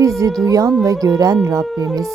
bizi duyan ve gören Rabbimiz.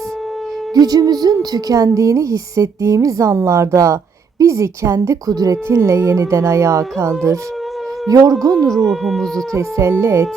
Gücümüzün tükendiğini hissettiğimiz anlarda bizi kendi kudretinle yeniden ayağa kaldır. Yorgun ruhumuzu teselli et.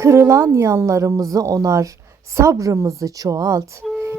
Kırılan yanlarımızı onar. Sabrımızı çoğalt.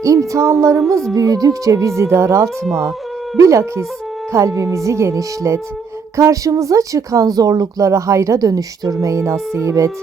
İmtihanlarımız büyüdükçe bizi daraltma. Bilakis kalbimizi genişlet. Karşımıza çıkan zorlukları hayra dönüştürmeyi nasip et.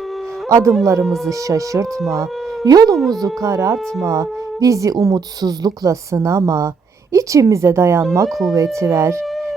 Adımlarımızı şaşırtma. Yolumuzu karartma. Bizi umutsuzlukla sınama. İçimize dayanma kuvveti ver.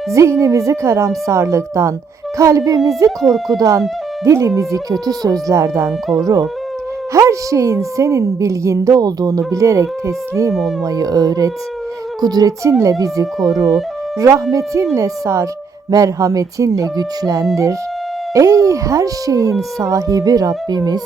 Zihnimizi karamsarlıktan, kalbimizi korkudan, dilimizi kötü sözlerden koru. Her şeyin senin bilginde olduğunu bilerek teslim olmayı öğret. Kudretinle bizi koru, rahmetinle sar, merhametinle güçlendir. Ey her şeyin sahibi Rabbimiz,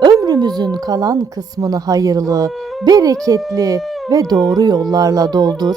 ömrümüzün kalan kısmını hayırlı, bereketli ve doğru yollarla doldur.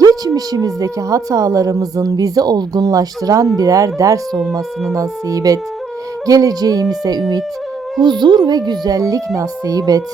Geçmişimizdeki hatalarımızın bizi olgunlaştıran birer ders olmasını nasip et. Geleceğimize ümit, huzur ve güzellik nasip et.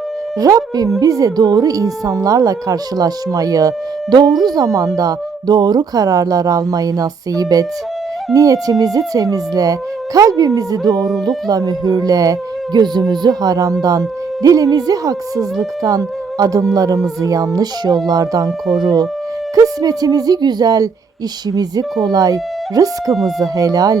Rabbim bize doğru insanlarla karşılaşmayı, doğru zamanda doğru kararlar almayı nasip et. Niyetimizi temizle, kalbimizi doğrulukla mühürle, gözümüzü haramdan, dilimizi haksızlıktan, adımlarımızı yanlış yollardan koru. Kısmetimizi güzel, işimizi kolay, rızkımızı helal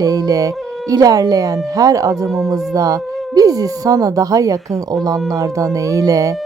eyle. İlerleyen her adımımızda bizi sana daha yakın olanlardan eyle.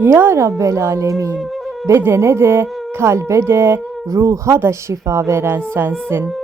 Ya Rabbel Alemin, bedene de, kalbe de, ruha da şifa veren sensin.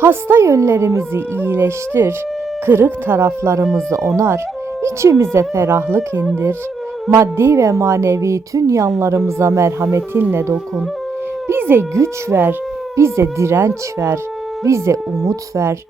Hasta yönlerimizi iyileştir, kırık taraflarımızı onar, içimize ferahlık indir. Maddi ve manevi tüm yanlarımıza merhametinle dokun. Bize güç ver, bize direnç ver, bize umut ver.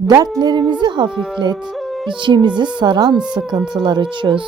Dertlerimizi hafiflet, içimizi saran sıkıntıları çöz.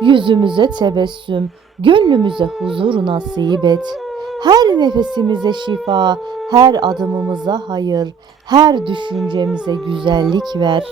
Yüzümüze tebessüm, gönlümüze huzur nasip et. Her nefesimize şifa, her adımımıza hayır, her düşüncemize güzellik ver.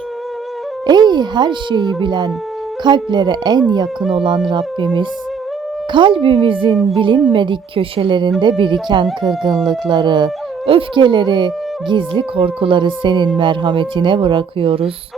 Ey her şeyi bilen, kalplere en yakın olan Rabbimiz, kalbimizin bilinmedik köşelerinde biriken kırgınlıkları, öfkeleri, gizli korkuları senin merhametine bırakıyoruz.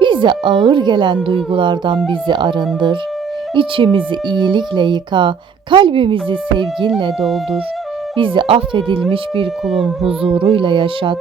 Bize ağır gelen duygulardan bizi arındır. İçimizi iyilikle yıka, kalbimizi sevginle doldur. Bizi affedilmiş bir kulun huzuruyla yaşat.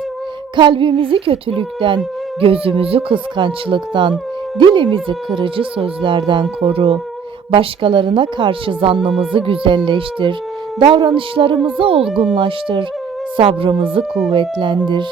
Kalbimizi kötülükten, gözümüzü kıskançlıktan, dilimizi kırıcı sözlerden koru. Başkalarına karşı zannımızı güzelleştir. Davranışlarımızı olgunlaştır. Sabrımızı kuvvetlendir.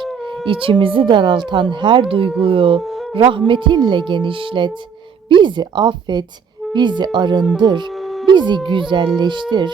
İçimizi daraltan her duyguyu rahmetinle genişlet. Bizi affet, bizi arındır, bizi güzelleştir.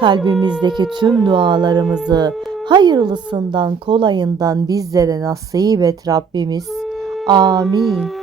Kalbimizdeki tüm dualarımızı hayırlısından kolayından bizlere nasip et Rabbimiz. Amin.